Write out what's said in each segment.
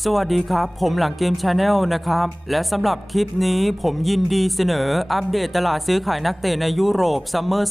สวัสดีครับ ผมหลังเกมชาแนลนะครับ และสำหรับคลิปนี้ผมยินดีเสนออัปเดตตลาดซื้อขายนักเตะในยุโรปซัมเมอร์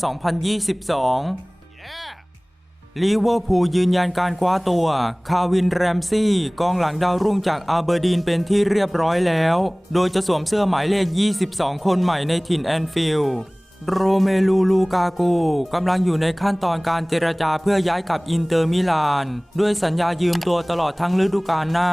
2022ลิเวอร์พูลยืนยันการคว้าตัว คาวินแรมซี่ กองหลังดาวรุ่งจากอาเบอร์ดีนเป็นที่เรียบร้อยแล้ว โดยจะสวมเสื้อหมายเลข 22 คนใหม่ในถิ่นแอนฟิลด์ โรเมลูลูกากูกำลังอยู่ในขั้นตอนการเจรจาเพื่อย้ายกับอินเตอร์มิลาน ด้วยสัญญายืมตัวตลอดทั้งฤดูกาลหน้า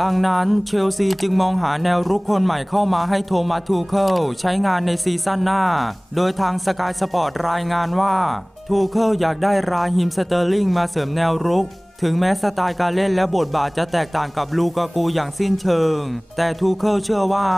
ดังนั้นเชลซีจึงมองหาแนวรุกคนใหม่เข้ามาให้โทมัสทูเคิลใช้งานในซีซั่นหน้า โดยทางสกายสปอร์ตรายงานว่า ทูเคิลอยากได้ราฮิมสเตอร์ลิงมาเสริมแนวรุก ถึงแม้สไตล์การเล่นและบทบาทจะแตกต่างกับลูกากูอย่างสิ้นเชิง แต่ทูเคิลเชื่อว่า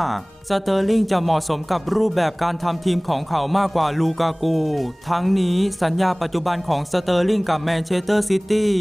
สเตอร์ลิงจะเหมาะสมกับรูปแบบการทำทีมของเขามากกว่าลูกากู ทั้งนี้สัญญาปัจจุบันของสเตอร์ลิงกับแมนเชสเตอร์ซิตี้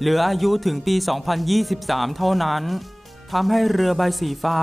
เหลืออายุถึงปี 2023 เท่านั้นทำให้เรือใบสีฟ้า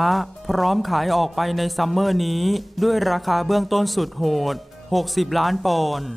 พร้อมขายออกไปในซัมเมอร์นี้ ด้วยราคาเบื้องต้นสุดโหด 60 ล้านปอนด์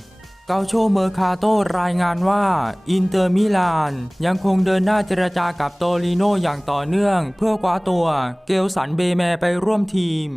เกาโชเมอร์คาโตรายงานว่า อินเตอร์มิลานยังคงเดินหน้าเจรจากับโตลิโนอย่างต่อเนื่อง เพื่อคว้าตัวเกลสันเบแมไปร่วมทีม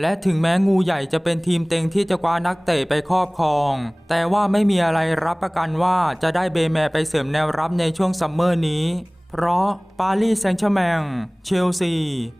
และถึงแม้งูใหญ่จะเป็นทีมเต็งที่จะคว้านักเตะไปครอบครอง แต่ว่าไม่มีอะไรรับประกันว่าจะได้เบแมไปเสริมแนวรับในช่วงซัมเมอร์นี้ เพราะปารีสแซงต์แชร์แมงเชลซี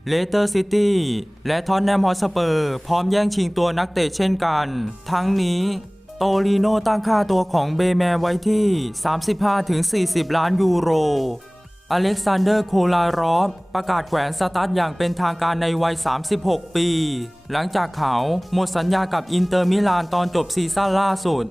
เลสเตอร์ซิตี้ และท็อตแนมฮอสเปอร์ พร้อมแย่งชิงตัวนักเตะเช่นกัน ทั้งนี้ โตลีโนตั้งค่าตัวของเบแมไว้ที่ 35-40 ล้านยูโร อเล็กซานเดอร์โคลารอฟประกาศแขวนสตาร์ทอย่างเป็นทางการในวัย 36 ปี หลังจากเขาหมดสัญญากับอินเตอร์มิลานตอนจบซีซั่นล่าสุด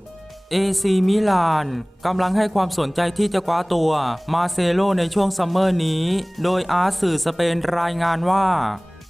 AC มิลานกำลังให้ความสนใจที่จะคว้าตัวมาเซโลในช่วงซัมเมอร์นี้ โดยอาร์สื่อสเปนรายงานว่า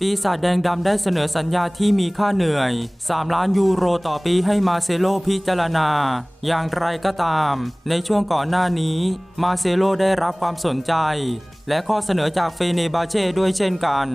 ปีศาจแดงดำได้เสนอสัญญาที่มีค่าเหนื่อย 3 ล้านยูโรต่อปีให้มาเซโลพิจารณา อย่างไรก็ตาม ในช่วงก่อนหน้านี้ มาเซโลได้รับความสนใจ และข้อเสนอจากเฟเนบาเช่ด้วยเช่นกัน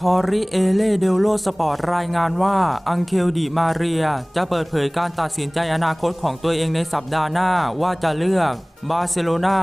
คอริเอเลเดลโลสปอร์ตรายงานว่าอังเคลดิมาเรีย จะเปิดเผยการตัดสินใจอนาคตของตัวเองในสัปดาห์หน้าว่าจะเลือกบาร์เซโลนา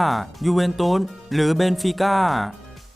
ยูเวนตุสหรือเบนฟิก้า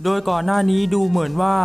โดยก่อนหน้านี้ดูเหมือนว่า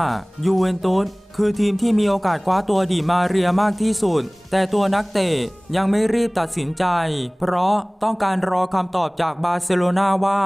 ยูเวนตุสคือทีมที่มีโอกาสคว้าตัวดิมาเรียมากที่สุด แต่ตัวนักเตะยังไม่รีบตัดสินใจ เพราะต้องการรอคำตอบจากบาร์เซโลนาว่า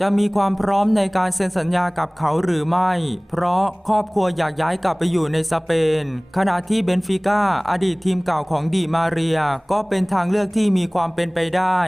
จะมีความพร้อมในการเซ็นสัญญากับเขาหรือไม่ เพราะครอบครัวอยากย้ายกลับไปอยู่ในสเปน ขณะที่เบนฟิก้าอดีตทีมเก่าของดิมาเรีย ก็เป็นทางเลือกที่มีความเป็นไปได้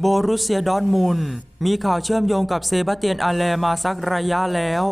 โบรุสเซียดอร์ทมุนด์มีข่าวเชื่อมโยงกับเซบาสเตียนอาแลมาสักระยะแล้ว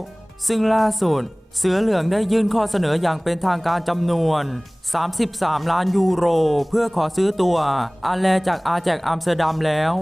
ซึ่งล่าสุด เสือเหลืองได้ยื่นข้อเสนออย่างเป็นทางการจำนวน 33 ล้านยูโร เพื่อขอซื้อตัวอาแลจากอาแจกอัมสเตอร์ดัมแล้ว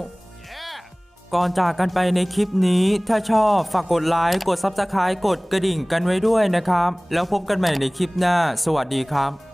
ก่อนจากกันไปในคลิปนี้ ถ้าชอบฝากกดไลค์ กด Subscribe กดกระดิ่งกันไว้ด้วยนะครับ แล้วพบกันใหม่ในคลิปหน้า สวัสดีครับ